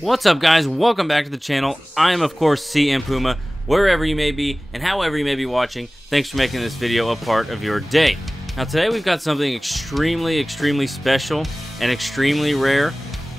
What's up guys, welcome back to the channel. I am of course CM Puma, wherever you may be and however you may be watching, thanks for making this video a part of your day. Now today we've got something extremely, extremely special and extremely rare.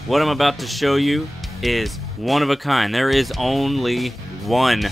What I'm about to show you is one of a kind. There is only one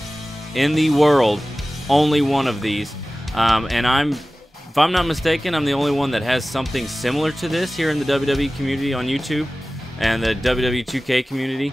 in the world, only one of these. Um, and I'm, if I'm not mistaken, I'm the only one that has something similar to this here in the WWE community on YouTube and the WWE 2K community,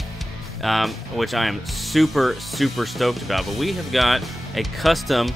um, which I am super, super stoked about. But we have got a custom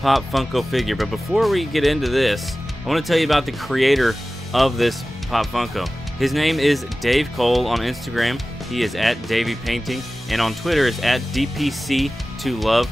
Pop Funko figure. But before we get into this, I want to tell you about the creator of this Pop Funko. His name is Dave Cole on Instagram. He is at Davey Painting, and on Twitter is at DPC2Love.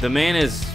The man is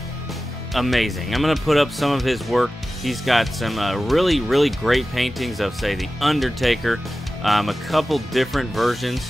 amazing. I'm going to put up some of his work. He's got some uh, really, really great paintings of, say, The Undertaker, um, a couple different versions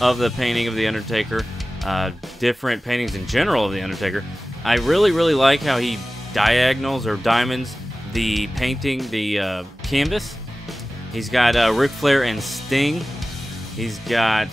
of the painting of The Undertaker, uh, different paintings in general of The Undertaker. I really, really like how he diagonals or diamonds the painting, the uh, canvas. He's got uh, Ric Flair and Sting. He's got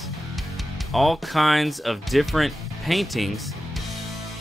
all kinds of different paintings,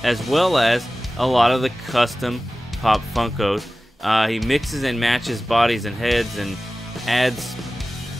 as well as a lot of the custom Pop Funkos. Uh, he mixes and matches bodies and heads and adds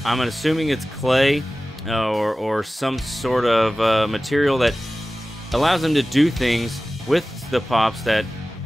I'm assuming it's clay uh, or, or some sort of uh, material that allows them to do things with the pops that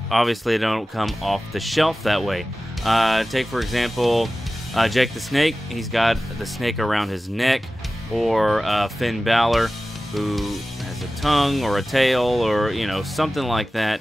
obviously don't come off the shelf that way. Uh, take, for example, uh, Jake the Snake. He's got the snake around his neck. Or uh, Finn Balor, who has a tongue or a tail or, you know, something like that.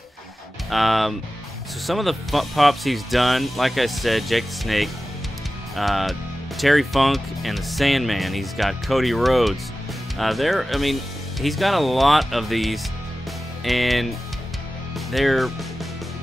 Um, so some of the pops he's done, like I said, Jake the Snake, Terry Funk and the Sandman. He's got Cody Rhodes. Uh, there, I mean, he's got a lot of these, and they're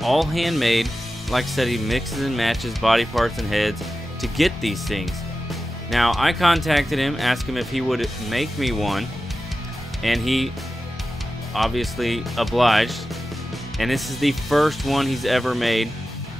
all handmade. Like I said, he mixes and matches body parts and heads to get these things. Now, I contacted him, asked him if he would make me one, and he obviously obliged. And this is the first one he's ever made,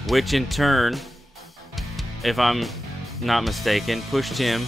which in turn, if I'm not mistaken, pushed him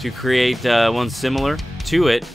to create uh, one similar to it,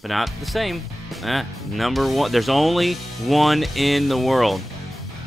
but not the same. Ah, number one. There's only one in the world.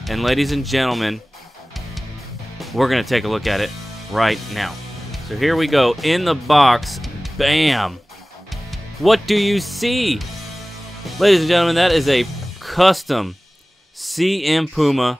And ladies and gentlemen, we're going to take a look at it right now. So here we go. In the box, bam. What do you see? Ladies and gentlemen, that is a custom CM Puma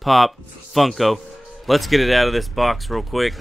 Pop Funko. Let's get it out of this box real quick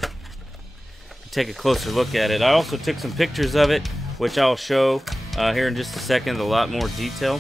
take a closer look at it. I also took some pictures of it, which I'll show uh, here in just a second, a lot more detail.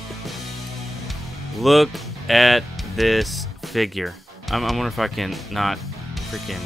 Look at this figure. I'm, I wonder if I can not freaking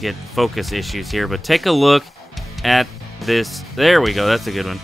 get focus issues here, but take a look at this. There we go. That's a good one.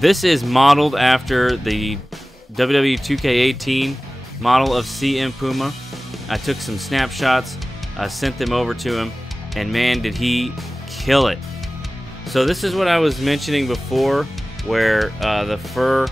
This is modeled after the WWE 2K18 model of CM Puma. I took some snapshots uh, sent them over to him, and man, did he kill it. So this is what I was mentioning before, where uh, the fur,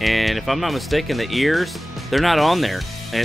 and if I'm not mistaken, the ears, they're not on there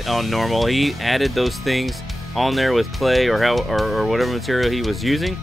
on normal. He added those things on there with clay or how or, or whatever material he was using.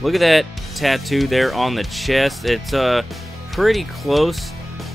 Look at that tattoo there on the chest. It's uh, pretty close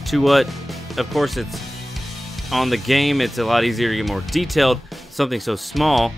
to what, of course, it's on the game. It's a lot easier to get more detailed. Something so small.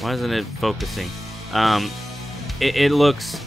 Why isn't it focusing? Um, it, it looks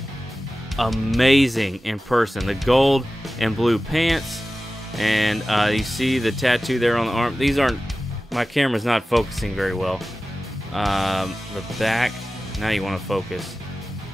amazing in person. The gold and blue pants, and uh, you see the tattoo there on the arm. These aren't, my camera's not focusing very well. Um, the back, now you want to focus.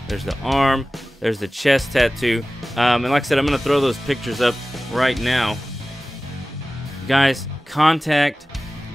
There's the arm, there's the chest tattoo. Um, and like I said, I'm going to throw those pictures up right now. Guys, contact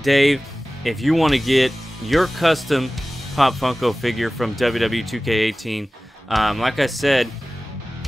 Dave if you want to get your custom Pop Funko figure from WWE 2K18. Um, like I said,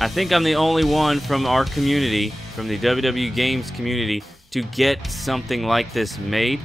I think I'm the only one from our community, from the WWE Games community, to get something like this made.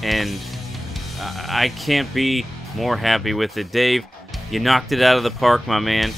And I can't be more happy with it. Dave, you knocked it out of the park, my man.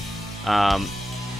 Um,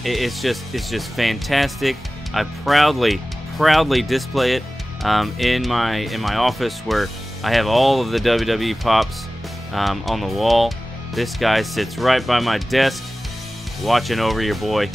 it's just it's just fantastic. I proudly, proudly display it um, in my in my office where I have all of the WWE pops um, on the wall. This guy sits right by my desk. watching over your boy.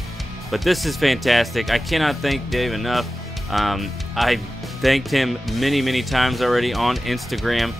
But this is fantastic. I cannot thank Dave enough. Um, I thanked him many, many times already on Instagram.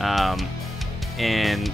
Um, and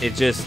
it just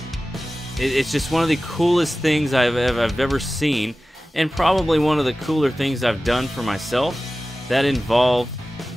it, it's just one of the coolest things I've, I've ever seen and probably one of the cooler things I've done for myself that involved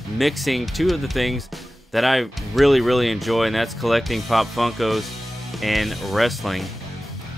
mixing two of the things that I really really enjoy and that's collecting pop funkos and wrestling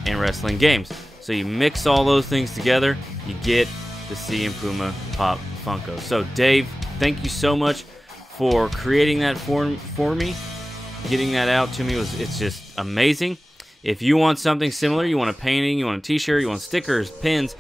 and wrestling games so you mix all those things together you get the CM Puma pop funko so Dave thank you so much for creating that for, for me getting that out to me was it's just amazing. If you want something similar, you want a painting, you want a t-shirt, you want stickers, pins,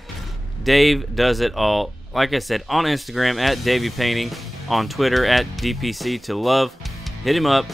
Dave does it all. Like I said, on Instagram at Davey Painting, on Twitter at DPC to love. Hit him up.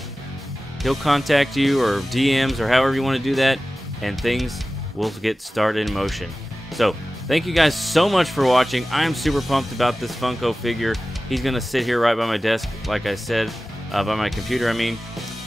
He'll contact you or DMs or however you want to do that, and things will get started in motion. So, thank you guys so much for watching. I am super pumped about this Funko figure. He's going to sit here right by my desk, like I said, uh, by my computer, I mean,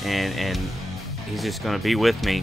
and, and he's just going to be with me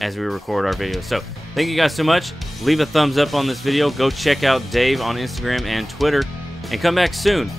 as we record our videos. So, thank you guys so much. Leave a thumbs up on this video. Go check out Dave on Instagram and Twitter. And come back soon.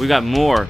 We got more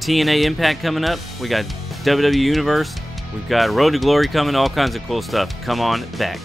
TNA Impact coming up. We got WWE Universe. We've got Road to Glory coming. All kinds of cool stuff. Come on back.